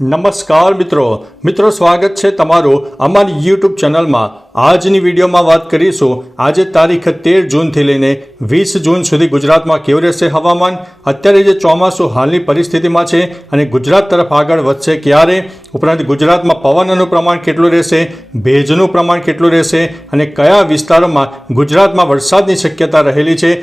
નમસ્કાર મિત્રો. મિત્રો, સ્વાગત છે તમારું અમારી યુટ્યુબ ચેનલમાં. આજની વિડીયોમાં વાત કરીશું. આજે તારીખ તેર જૂનથી લઈને વીસ જૂન સુધી ગુજરાતમાં કેવું રહેશે હવામાન? અત્યારે જે ચોમાસું હાલની પરિસ્થિતિમાં છે અને ગુજરાત તરફ આગળ વધશે ક્યારે? ઉપરાંત ગુજરાતમાં પવનનું પ્રમાણ કેટલું રહેશે? ભેજનું પ્રમાણ કેટલું રહેશે? અને કયા વિસ્તારોમાં ગુજરાતમાં વરસાદની શક્યતા રહેલી છે?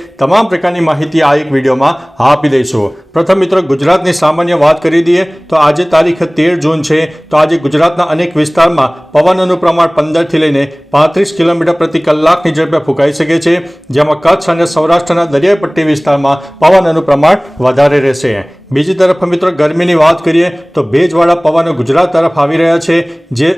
તમામ પ્રકારની માહિતી આ એક વિડીયોમાં આપી દઈશું. પ્રથમ મિત્રો, ગુજરાતની સામાન્ય વાત કરી દઈએ તો આજે તારીખ તેર જૂન છે. તો આજે ગુજરાતના અનેક વિસ્તારમાં પવનનું પ્રમાણ પંદરથી લઈને પાંત્રીસ કિલોમીટર પ્રતિ કલાકની ઝડપે ફૂંકાઈ શકે છે. જેમાં કચ્છ અને સૌરાષ્ટ્રના દરિયાઈ પટ્ટી વિસ્તારમાં પવનનું પ્રમાણ વધારે રહેશે. બીજી તરફ મિત્રો, ગરમીની વાત કરીએ તો ભેજવાળા પવનો ગુજરાત તરફ આવી રહ્યા છે. જે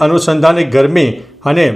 અનુસંધાને ગરમી અને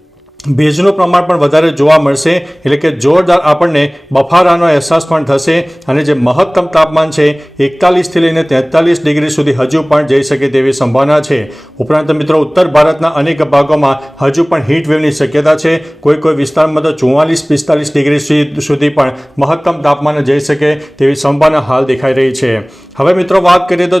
ભેજનું પ્રમાણ પણ વધારે જોવા મળશે, એટલે કે જોરદાર આપણને બફારાનો અહેસાસ પણ થશે અને જે મહત્તમ તાપમાન છે, એકતાલીસથી લઈને તેતાલીસ ડિગ્રી સુધી હજુ પણ જઈ શકે તેવી સંભાવના છે. ઉપરાંત મિત્રો, ઉત્તર ભારતના અનેક ભાગોમાં હજુ પણ હીટવેવની શક્યતા છે. કોઈ કોઈ વિસ્તારમાં તો ચુમ્માલીસ પિસ્તાલીસ ડિગ્રી સુધી પણ મહત્તમ તાપમાન જઈ શકે તેવી સંભાવના હાલ દેખાઈ રહી છે. હવે મિત્રો વાત કરીએ તો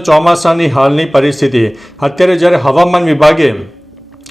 ચોમાસાની હાલની પરિસ્થિતિ. અત્યારે જ્યારે હવામાન વિભાગે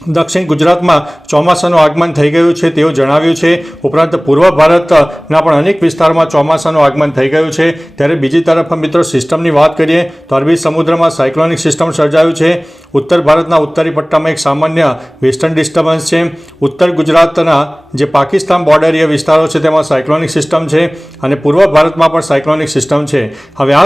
દક્ષિણ ગુજરાતમાં ચોમાસાનું આગમન થઈ ગયું છે તેવું જણાવ્યું છે. ઉપરાંત પૂર્વ ભારતના પણ અનેક વિસ્તારમાં ચોમાસાનું આગમન થઈ ગયું છે. ત્યારે બીજી તરફ મિત્રો સિસ્ટમની વાત કરીએ તો અરબી સમુદ્રમાં સાયક્લોનિક સિસ્ટમ સર્જાયું છે. ઉત્તર ભારતના ઉત્તરી પટ્ટામાં એક સામાન્ય વેસ્ટર્ન ડિસ્ટર્બન્સ છે. ઉત્તર ગુજરાતના જે પાકિસ્તાન બોર્ડરીય વિસ્તારો છે તેમાં સાયક્લોનિક સિસ્ટમ છે અને પૂર્વ ભારતમાં પણ સાયક્લોનિક સિસ્ટમ છે. હવે આ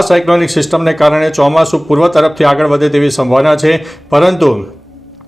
સાયક્લોનિક સિસ્ટમને કારણે ચોમાસું પૂર્વ તરફથી આગળ વધે તેવી સંભાવના છે. પરંતુ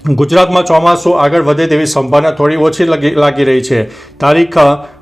ગુજરાતમાં ચોમાસું આગળ વધે તેવી સંભાવના થોડી ઓછી લાગી રહી છે. તારીખ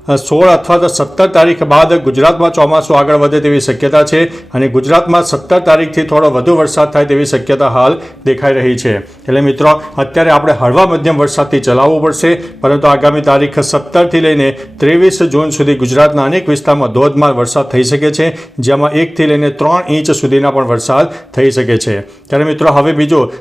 સોળ અથવા તો સત્તર તારીખ બાદ ગુજરાતમાં ચોમાસું આગળ વધે તેવી શક્યતા છે અને ગુજરાતમાં સત્તર તારીખથી થોડો વધુ વરસાદ થાય તેવી શક્યતા હાલ દેખાઈ રહી છે. એટલે મિત્રો, અત્યારે આપણે હળવા મધ્યમ વરસાદથી ચલાવવું પડશે, પરંતુ આગામી તારીખ સત્તરથી લઈને ત્રેવીસ જૂન સુધી ગુજરાતના અનેક વિસ્તારમાં ધોધમાર વરસાદ થઈ શકે છે, જેમાં એકથી લઈને ત્રણ ઇંચ સુધીના પણ વરસાદ થઈ શકે છે. ત્યારે મિત્રો, હવે બીજું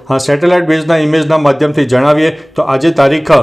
સેટેલાઇટ બેઝના ઇમેજના માધ્યમથી જણાવીએ, તો આજે તારીખ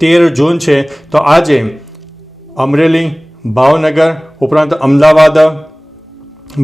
તેર જૂન છે, તો આજે અમરેલી, ભાવનગર, ઉપરાંત અમદાવાદ,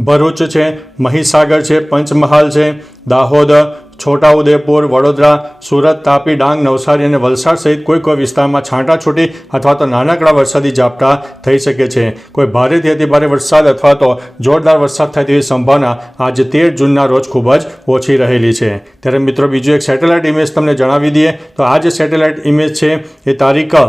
ભરૂચ છે, મહીસાગર છે, પંચમહાલ છે, દાહોદ, છોટાઉદેપુર, વડોદરા, સુરત, તાપી, ડાંગ, નવસારી અને વલસાડ સહિત કોઈ કોઈ વિસ્તારમાં છાંટાછૂટી અથવા તો નાનકડા વરસાદી ઝાપટા થઈ શકે છે. કોઈ ભારેથી અતિ ભારે વરસાદ અથવા તો જોરદાર વરસાદ થાય તેવી સંભાવના આજે તેર જૂનના રોજ ખૂબ જ ઓછી રહેલી છે. ત્યારે મિત્રો, બીજું એક સેટેલાઇટ ઇમેજ તમને જણાવી દઈએ. તો આ જે સેટેલાઇટ ઇમેજ છે, એ તારીખ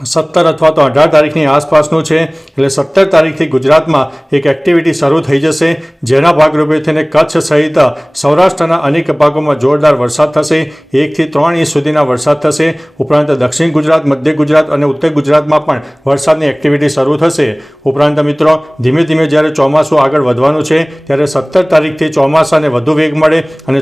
સત્તર અથવા તો અઢાર તારીખની આસપાસનું છે. એટલે સત્તર તારીખથી ગુજરાતમાં એક એક્ટિવિટી શરૂ થઈ જશે. જેના ભાગરૂપે થઈને કચ્છ સહિત સૌરાષ્ટ્રના અનેક ભાગોમાં જોરદાર વરસાદ થશે. એકથી ત્રણ ઇંચ સુધીના વરસાદ થશે. ઉપરાંત દક્ષિણ ગુજરાત, મધ્ય ગુજરાત અને ઉત્તર ગુજરાતમાં પણ વરસાદની એક્ટિવિટી શરૂ થશે. ઉપરાંત મિત્રો, ધીમે ધીમે જ્યારે ચોમાસું આગળ વધવાનું છે, ત્યારે સત્તર તારીખથી ચોમાસાને વધુ વેગ મળે અને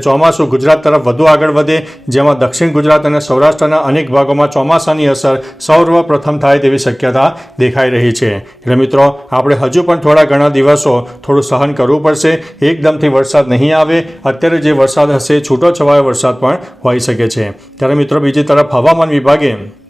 ચોમાસું ગુજરાત તરફ વધુ આગળ વધે. જેમાં દક્ષિણ ગુજરાત અને સૌરાષ્ટ્રના અનેક ભાગોમાં ચોમાસાની અસર સૌર્વ પ્રથમ થાય તેવી શક્યતા દેખાઈ રહી છે. એટલે મિત્રો, આપણે હજુ પણ થોડા ઘણા દિવસો થોડું સહન કરવું પડશે. એકદમથી વરસાદ નહીં આવે. અત્યારે જે વરસાદ હશે છૂટો છવાયો વરસાદ પણ હોઈ શકે છે. ત્યારે મિત્રો, બીજી તરફ હવામાન વિભાગે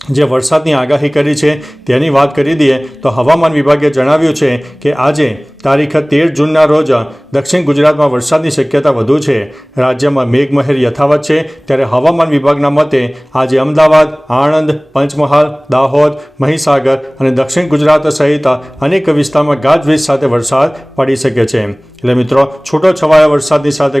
જે વરસાદની આગાહી કરી છે તેની વાત કરી દઈએ તો હવામાન વિભાગે જણાવ્યું છે કે આજે તારીખ તેર જૂનના રોજ દક્ષિણ ગુજરાતમાં વરસાદની શક્યતા વધુ છે. રાજ્યમાં મેઘમહેર યથાવત છે. ત્યારે હવામાન વિભાગના મતે આજે અમદાવાદ, આણંદ, પંચમહાલ, દાહોદ, મહીસાગર અને દક્ષિણ ગુજરાત સહિત અનેક વિસ્તારમાં ગાજવીજ સાથે વરસાદ પડી શકે છે. એટલે મિત્રો, છૂટો છવાયા વરસાદની સાથે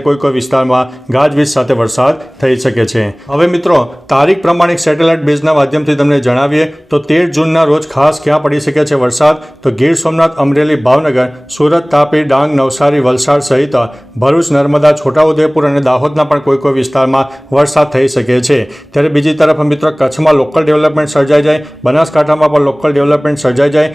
કોઈ કોઈ વિસ્તારમાં ગાજવીજ સાથે વરસાદ થઈ શકે છે. હવે મિત્રો, તારીખ પ્રમાણે સેટેલાઇટ બેઝના માધ્યમથી તમને જણાવીએ, તો તેર જૂનના રોજ ખાસ ક્યાં પડી શકે છે વરસાદ? તો ગીર સોમનાથ, અમરેલી, ભાવનગર સુરત, તાપી, ડાંગ, નવસારી, વલસાડ સહિત ભરૂચ, નર્મદા, છોટાઉદેપુર અને દાહોદના પણ કોઈ કોઈ વિસ્તારમાં વરસાદ થઈ શકે છે. ત્યારે બીજી તરફ મિત્રો કચ્છમાં લોકલ ડેવલપમેન્ટ સર્જાઈ જાય, બનાસકાંઠામાં પણ લોકલ ડેવલપમેન્ટ સર્જાઈ જાય,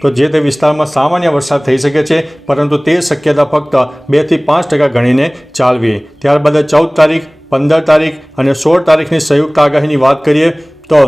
તો જે તે વિસ્તારમાં સામાન્ય વરસાદ થઈ શકે છે, પરંતુ તે શક્યતા ફક્ત બેથી પાંચ ટકા ગણીને ચાલવી. ત્યારબાદ ચૌદ તારીખ, પંદર તારીખ અને સોળ તારીખની સંયુક્ત આગાહીની વાત કરીએ, તો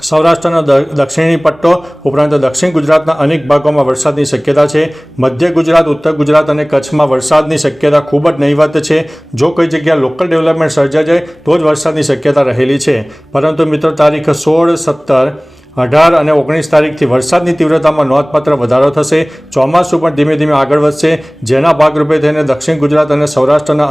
સૌરાષ્ટ્રનો દક્ષિણી પટ્ટો ઉપરાંત દક્ષિણ ગુજરાતના અનેક ભાગોમાં વરસાદની શક્યતા છે. મધ્ય ગુજરાત, ઉત્તર ગુજરાત અને કચ્છમાં વરસાદની શક્યતા ખૂબ જ નહીવત છે. જો કોઈ જગ્યાએ લોકલ ડેવલપમેન્ટ સર્જાઈ જાય તો જ વરસાદની શક્યતા રહેલી છે. પરંતુ મિત્રો, તારીખ સોળ સત્તર અઢાર અને ઓગણીસ તારીખથી વરસાદની તીવ્રતામાં નોંધપાત્ર વધારો થશે. ચોમાસું પણ ધીમે ધીમે આગળ વધશે. જેના ભાગરૂપે થઈને દક્ષિણ ગુજરાત અને સૌરાષ્ટ્રના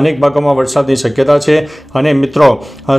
અનેક ભાગોમાં વરસાદની શક્યતા છે. અને મિત્રો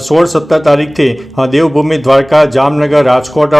સોળ સત્તર તારીખથી દેવભૂમિ, દ્વારકા, જામનગર, રાજકોટ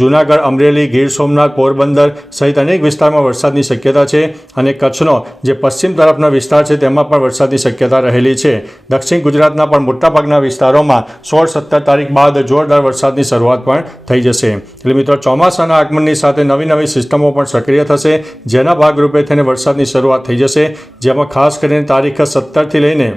જૂનાગઢ, અમરેલી, ગીર સોમનાથ, પોરબંદર સહિત અનેક વિસ્તારમાં વરસાદની શક્યતા છે. અને કચ્છનો જે પશ્ચિમ તરફનો વિસ્તાર છે, તેમાં પણ વરસાદની શક્યતા રહેલી છે. દક્ષિણ ગુજરાતના પણ મોટાભાગના વિસ્તારોમાં સોળ સત્તર તારીખ બાદ જોરદાર વરસાદની શરૂઆત પણ થઈ જશે. એટલે મિત્રો, ચોમાસાના આગમનની સાથે નવી નવી સિસ્ટમો પણ સક્રિય થશે, જેના ભાગરૂપે થઈને વરસાદની શરૂઆત થઈ જશે. જેમાં ખાસ કરીને તારીખ સત્તરથી લઈને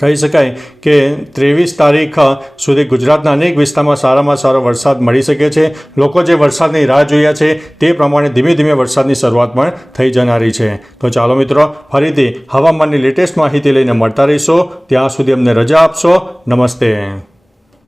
કહી શકાય કે ત્રેવીસ તારીખ સુધી ગુજરાતના અનેક વિસ્તારમાં સારામાં સારો વરસાદ મળી શકે છે. લોકો જે વરસાદની રાહ જોયા છે, તે પ્રમાણે ધીમે ધીમે વરસાદની શરૂઆત પણ થઈ જનારી છે. તો ચાલો મિત્રો, ફરીથી હવામાનની લેટેસ્ટ માહિતી લઈને મળતા રહીશો. ત્યાં સુધી અમને રજા આપશો. નમસ્તે.